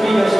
three years